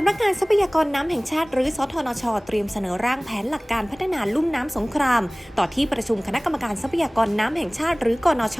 สำนักงานทรัพยากรน้ำแห่งชาติหรือสทนช เตรียมเสนอร่างแผนหลักการพัฒนาลุ่มน้ำสงคราม ต่อที่ประชุมคณะกรรมการทรัพยากรน้ำแห่งชาติหรือกนช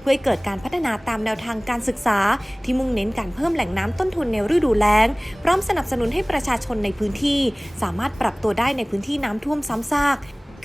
เพื่อให้เกิดการพัฒนาตามแนวทางการศึกษา ที่มุ่งเน้นการเพิ่มแหล่งน้ำต้นทุนในฤดูแล้ง พร้อมสนับสนุนให้ประชาชนในพื้นที่ สามารถปรับตัวได้ในพื้นที่น้ำท่วมซ้ำซาก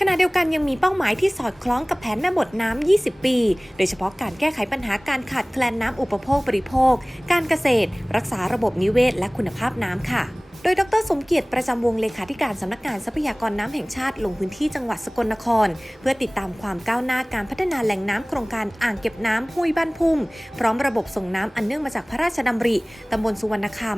ขณะเดียวกันยังมีเป้าหมายที่สอดคล้องกับแผนแม่บทน้ำ 20 ปี โดยเฉพาะการแก้ไขปัญหาการขาดแคลนน้ำอุปโภคบริโภค การเกษตร รักษาระบบนิเวศ และคุณภาพน้ำค่ะโดยดรสมเกียรติประจำวงเลขาธิการสำนักงานทรัพยากรน้ำแห่งชาติลงพื้นที่จังหวัดสกลนคร เพื่อติดตามความก้าวหน้าการพัฒนาแหล่งน้ำโครงการอ่างเก็บน้ำห้วยบ้านพุ่ม พร้อมระบบส่งน้ำอันเนื่องมาจากพระราชดำริตำบลสุวรรณคาม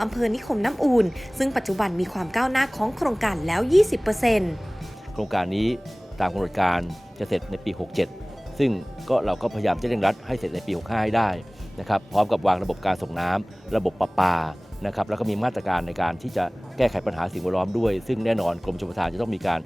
อำเภอนิคมน้ำอูนซึ่งปัจจุบันมีความก้าวหน้าของโครงการแล้ว 20% รงการนี้ตามกำหนดการจะเสร็จในปี 67 ซึ่งก็เราก็พยายามจะเร่งรัดให้เสร็จในปี 65 ให้ได้นะครับพร้อมกับวางระบบการส่งน้ำระบบประปานะครับแล้วก็มีมาตรการในการที่จะแก้ไขปัญหาสิ่งแวดล้อมด้วย ซึ่งแน่นอนกรมชลประทานจะต้องมีการ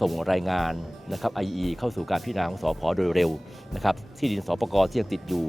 ส่งรายงานนะครับ IE เข้าสู่การพิจารณาของสพโดยเร็วนะครับที่ดินสปกที่ยังติดอยู่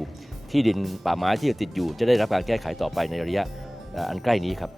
ที่ดินป่าไม้ที่ยังติดอยู่ จะได้รับการแก้ไขต่อไปในระยะอันใกล้นี้ครับ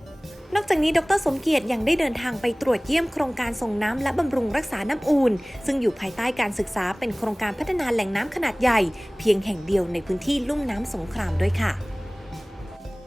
นอกจากนี้ดรสมเกียรติยังได้เดินทางไปตรวจเยี่ยมโครงการส่งน้ำและบำรุงรักษาน้ำอูนซึ่งอยู่ภายใต้การศึกษาเป็นโครงการพัฒนาแหล่งน้ำขนาดใหญ่ เพียงแห่งเดียวในพื้นที่ลุ่มน้ำสงครามด้วยค่ะ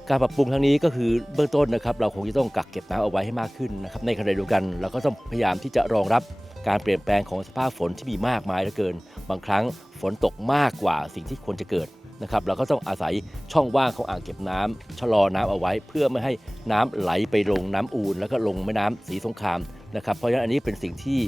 การปรับปรุงครั้งนี้ก็คือเบื้องต้นนะครับ เราคงจะต้องกักเก็บน้ำเอาไว้ให้มากขึ้นนะครับในขณะเดียวกัน เราก็ต้องพยายามที่จะรองรับการเปลี่ยนแปลงของสภาพฝนที่มีมากมายเหลือเกิน บางครั้งฝนตกมากกว่าสิ่งที่ควรจะเกิด นะครับเราก็ต้องอาศัยช่องว่างของอ่างเก็บน้ำชะลอน้ำเอาไว้ เพื่อไม่ให้น้ำไหลไปลงน้ำอูนแล้วก็ลงแม่น้ำสีสงครามนะครับเพราะฉะนั้นอันนี้เป็นสิ่งที่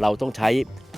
เราต้องใช้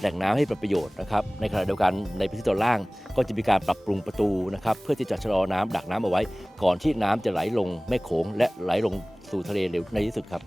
แหล่งน้ำให้เป็นประโยชน์นะครับในขณะเดียวกันในพื้นที่ตอนล่าง ก็จะมีการปรับปรุงประตูนะครับเพื่อที่จะชะลอน้ำดักน้ำเอาไว้ ก่อนที่น้ำจะไหลลงแม่โขงและไหลลงสู่ทะเลเร็วในที่สุดครับ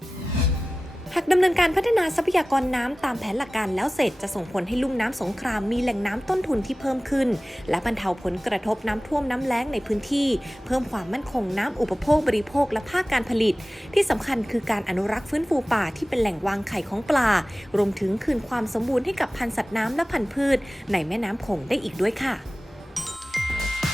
ากดำเนินการพัฒนาทรัพยากรน้ำตามแผนหลักการแล้วเสร็จจะส่งผลให้ลุ่มน้ำสงครามมีแหล่งน้ำต้นทุนที่เพิ่มขึ้น และบรรเทาผลกระทบน้ำท่วมน้ำแล้งในพื้นที่ เพิ่มความมั่นคงน้ำอุปโภคบริโภคและภาคการผลิต ที่สำคัญคือการอนุรักษ์ฟื้นฟูป่าที่เป็นแหล่งวางไข่ของปลา รวมถึงคืนความสมบูรณ์ให้กับพันธุ์สัตว์น้ำและพันธุ์พืช ในแม่น้ำโขงได้อีกด้วยค่ะ